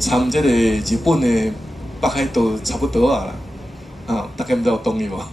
参这个日本的北海道差不多啊啦，啊，大家唔知有同意无？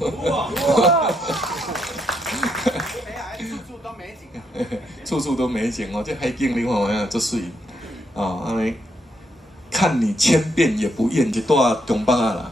处处都美景哦，这海景你看有影足水啊，安尼看你千遍也不厌，就住东北啊啦，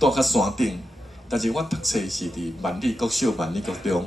住较山顶。但是我读册是伫万里国小、万里国中，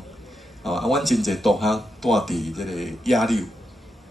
啊，啊，阮真侪同学住伫这个野柳，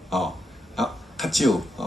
啊，啊，较少啊，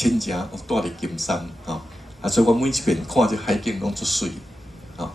亲情住伫金山，吼，啊，所以我每一遍看这海景拢足水，吼，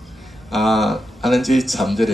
啊，啊，咱这参这个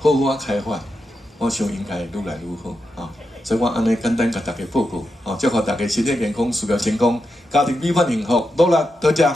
好好啊开发，我想应该愈来愈好，吼，所以我安尼简单甲大家报告，哦，祝福大家身体健康，事业成功，家庭美满幸福，努力多谢。